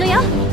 暖阳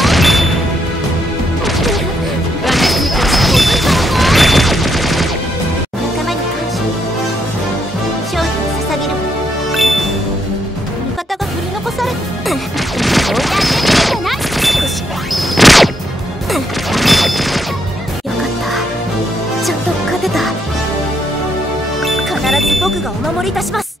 りいたします。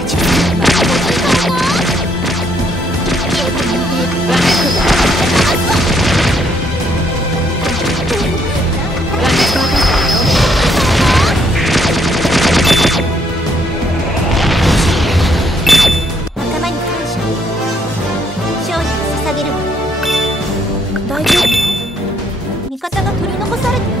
大丈夫。味方が取り残されて。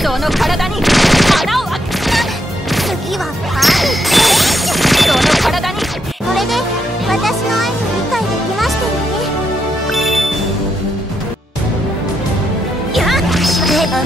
その体に穴を開け次はパーその体にこれで私の愛を理解できましたよねやっしゃあ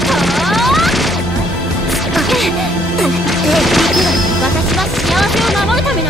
私は幸せを守るため。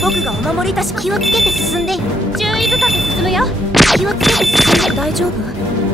僕がお守りだし気をつけて進んで注意深く進むよ。気をつけて進んで大丈夫？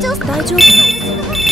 大丈夫